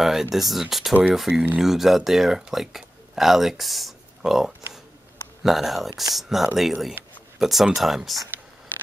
Alright, this is a tutorial for you noobs out there, like Alex. Well, not Alex, not lately, but sometimes.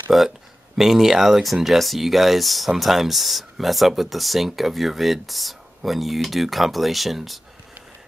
But mainly Alex and Jesse, you guys sometimes mess up with the sync of your vids when you do compilations.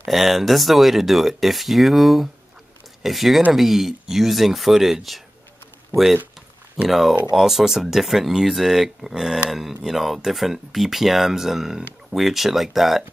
And this is the way to do it. If you if you're gonna be using footage with you know all sorts of different music and you know different BPMs and weird shit like that,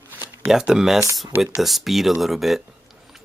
you have to mess with the speed a little bit.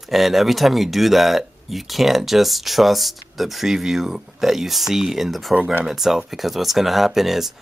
And every time you do that, you can't just trust the preview that you see in the program itself because what's going to happen is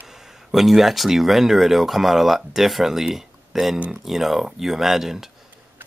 when you actually render it, it'll come out a lot differently than you know you imagined.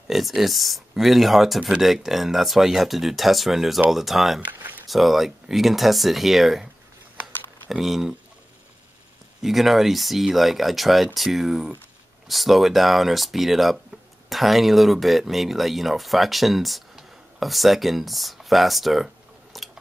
It's it's really hard to predict, and that's why you have to do test renders all the time. So like you can test it here. I mean, you can already see like I tried to slow it down or speed it up tiny little bit, maybe like, you know, fractions of seconds faster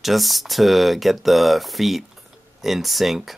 just to get the feet in sync.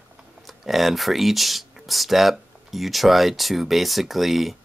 And for each step, you try to basically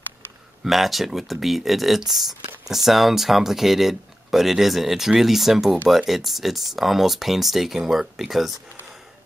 match it with the beat. It, it's it sounds complicated, but it isn't. It's really simple, but it's it's almost painstaking work because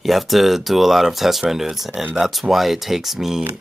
you have to do a lot of test renders, and that's why it takes me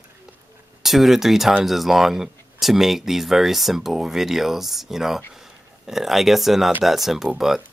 two to three times as long to make these very simple videos, you know. I guess they're not that simple, but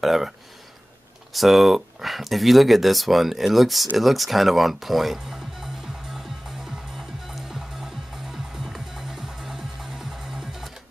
whatever. So, if you look at this one, it looks it looks kind of on point.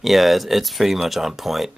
Yeah, it's, it's pretty much on point.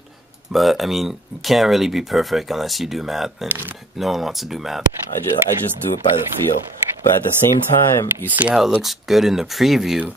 But I mean, you can't really be perfect unless you do math, and no one wants to do math. I just I just do it by the feel. But at the same time, you see how it looks good in the preview.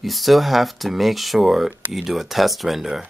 You still have to make sure you do a test render.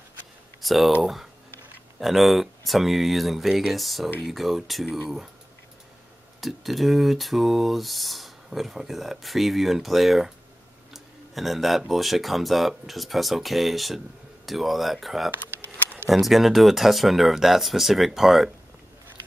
So I know some of you are using Vegas, so you go to do, do, do, tools. Where the fuck is that? Preview and player. And then that bullshit comes up. Just press OK. It should do all that crap. And it's gonna do a test render of that specific part.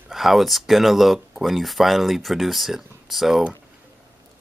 How it's gonna look when you finally produce it. So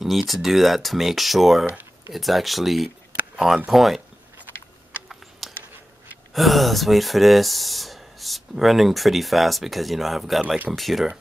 you need to do that to make sure it's actually on point. Let's wait for this. It's running pretty fast because you know I've got like computer.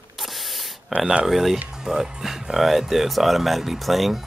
Alright, not really, but alright, there it's automatically playing.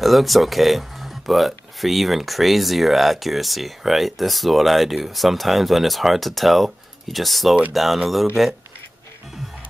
It looks okay, but for even crazier accuracy, right? This is what I do. Sometimes when it's hard to tell, you just slow it down a little bit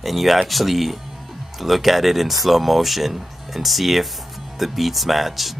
and you actually look at it in slow motion and see if the beats match.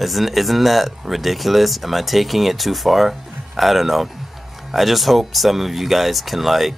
Isn't isn't that ridiculous? Am I taking it too far? I don't know. I just hope some of you guys can like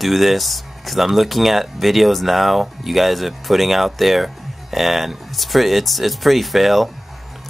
do this because I'm looking at videos now you guys are putting out there and it's pretty it's it's pretty fail.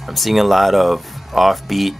I'm seeing a lot of offbeat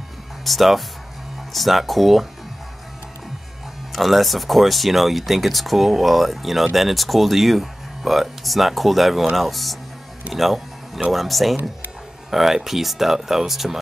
stuff. It's not cool. Unless, of course, you know, you think it's cool. Well, you know, then it's cool to you. But it's not cool to everyone else. You know? You know what I'm saying? Alright, peace. That, that was too much.